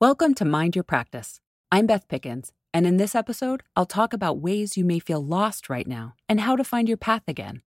Welcome to Mind Your Practice. I'm Beth Pickens, and in this episode, I'll talk about ways you may feel lost right now and how to find your path again.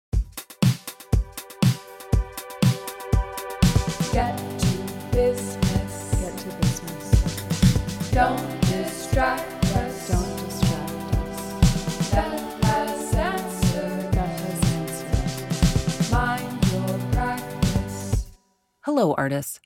Get to business. Get to business. Don't distract us. Don't distract us. Beth has answered. Beth has answered. Mind your practice. Hello, artists.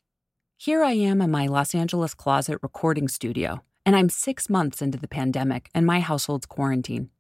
Here I am in my Los Angeles closet recording studio, and I'm six months into the pandemic and my household's quarantine.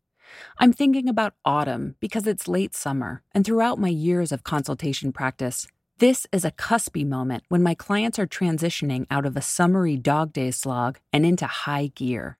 I'm thinking about autumn because it's late summer, and throughout my years of consultation practice, this is a cuspy moment when my clients are transitioning out of a summery dog day slog and into high gear.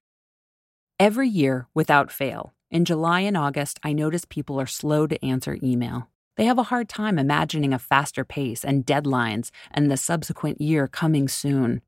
Every year, without fail, in July and August, I notice people are slow to answer email. They have a hard time imagining a faster pace and deadlines and the subsequent year coming soon.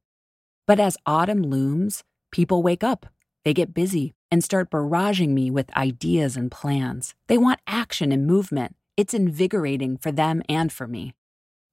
But as autumn looms, people wake up, they get busy, and start barraging me with ideas and plans. They want action and movement. It's invigorating for them and for me.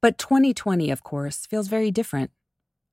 But 2020, of course, feels very different.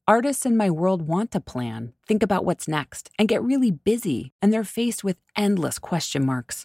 Artists in my world want to plan, think about what's next, and get really busy, and they're faced with endless question marks.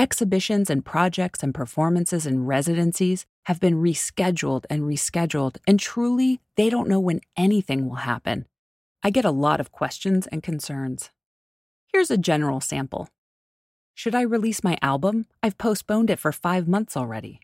Exhibitions and projects and performances and residencies have been rescheduled and rescheduled, and truly, they don't know when anything will happen. I get a lot of questions and concerns. Here's a general sample Should I release my album? I've postponed it for five months already.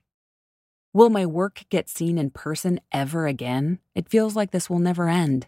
Will my work get seen in person ever again? It feels like this will never end.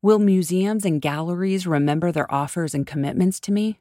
Will museums and galleries remember their offers and commitments to me?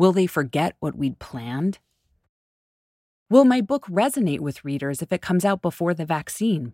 Will they forget what we'd planned? Will my book resonate with readers if it comes out before the vaccine?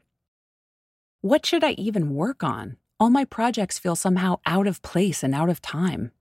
What should I even work on? All my projects feel somehow out of place and out of time.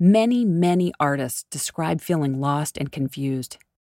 Many, many artists describe feeling lost and confused.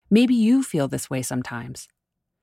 Maybe you feel this way sometimes.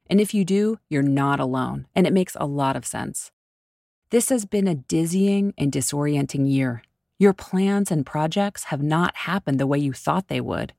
And if you do, you're not alone, and it makes a lot of sense. This has been a dizzying and disorienting year. Your plans and projects have not happened the way you thought they would,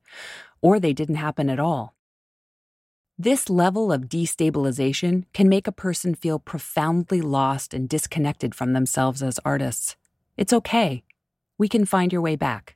or they didn't happen at all. This level of destabilization can make a person feel profoundly lost and disconnected from themselves as artists. It's okay. We can find your way back.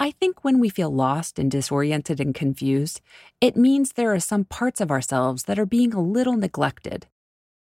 I think when we feel lost and disoriented and confused, it means there are some parts of ourselves that are being a little neglected.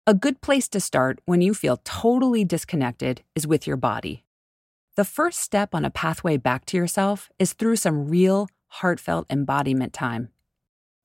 A good place to start when you feel totally disconnected is with your body. The first step on a pathway back to yourself is through some real, heartfelt embodiment time.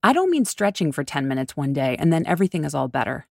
I don't mean stretching for 10 minutes one day and then everything is all better.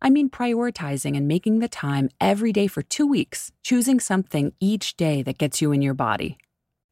I mean prioritizing and making the time every day for two weeks, choosing something each day that gets you in your body.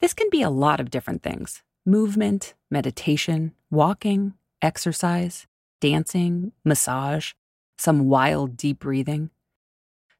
This can be a lot of different things movement, meditation, walking, exercise, dancing, massage, some wild deep breathing.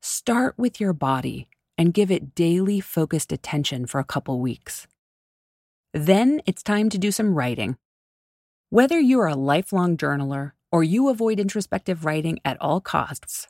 Start with your body and give it daily focused attention for a couple weeks. Then it's time to do some writing. Whether you are a lifelong journaler or you avoid introspective writing at all costs,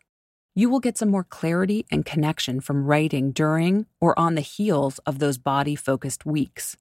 you will get some more clarity and connection from writing during or on the heels of those body focused weeks.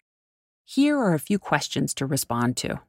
Here are a few questions to respond to.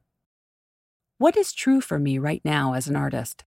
What is true for me right now as an artist?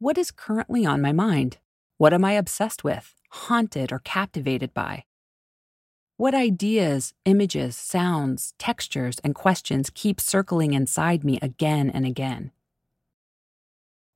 What is currently on my mind? What am I obsessed with, haunted, or captivated by? What ideas, images, sounds, textures, and questions keep circling inside me again and again?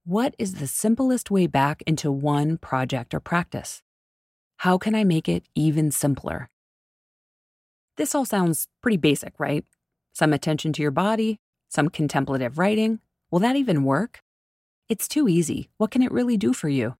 What is the simplest way back into one project or practice? How can I make it even simpler? This all sounds pretty basic, right? Some attention to your body, some contemplative writing. Will that even work? It's too easy. What can it really do for you?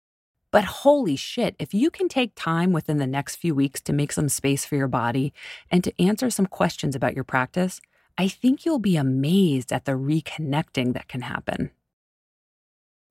But holy shit, if you can take time within the next few weeks to make some space for your body and to answer some questions about your practice, I think you'll be amazed at the reconnecting that can happen.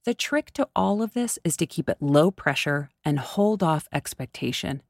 The trick to all of this is to keep it low pressure and hold off expectation.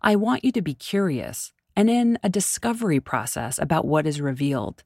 I want you to be curious and in a discovery process about what is revealed.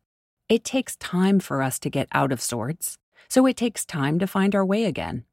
It takes time for us to get out of sorts, so it takes time to find our way again.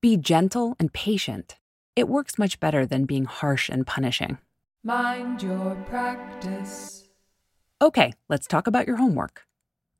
Be gentle and patient. It works much better than being harsh and punishing. Mind your practice. Okay, let's talk about your homework.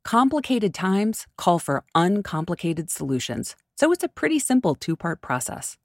Complicated times call for uncomplicated solutions, so it's a pretty simple two part process.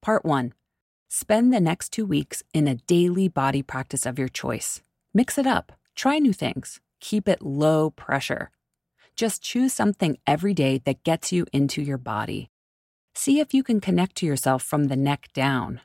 Part one spend the next two weeks in a daily body practice of your choice. Mix it up, try new things, keep it low pressure. Just choose something every day that gets you into your body. See if you can connect to yourself from the neck down.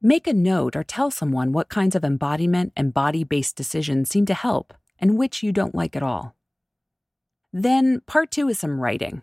Make a note or tell someone what kinds of embodiment and body based decisions seem to help and which you don't like at all. Then, part two is some writing.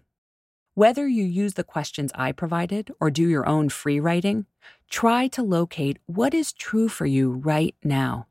Whether you use the questions I provided or do your own free writing, try to locate what is true for you right now.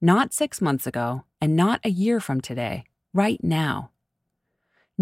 Not six months ago and not a year from today, right now.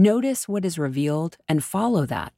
Notice what is revealed and follow that.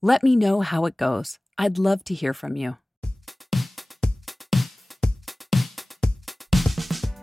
Let me know how it goes. I'd love to hear from you.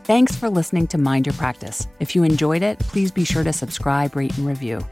Thanks for listening to Mind Your Practice. If you enjoyed it, please be sure to subscribe, rate, and review.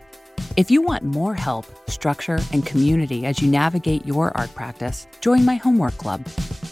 If you want more help, structure, and community as you navigate your art practice, join my homework club.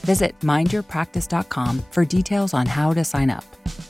Visit mindyourpractice.com for details on how to sign up.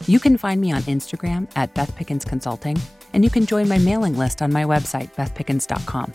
You can find me on Instagram at Beth Pickens Consulting, and you can join my mailing list on my website, bethpickens.com.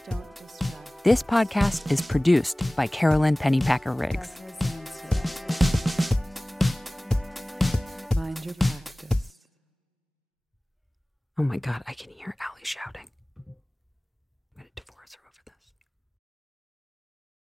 This podcast is produced by Carolyn Pennypacker Riggs. Mind your practice. Oh my God, I can hear Allie shouting.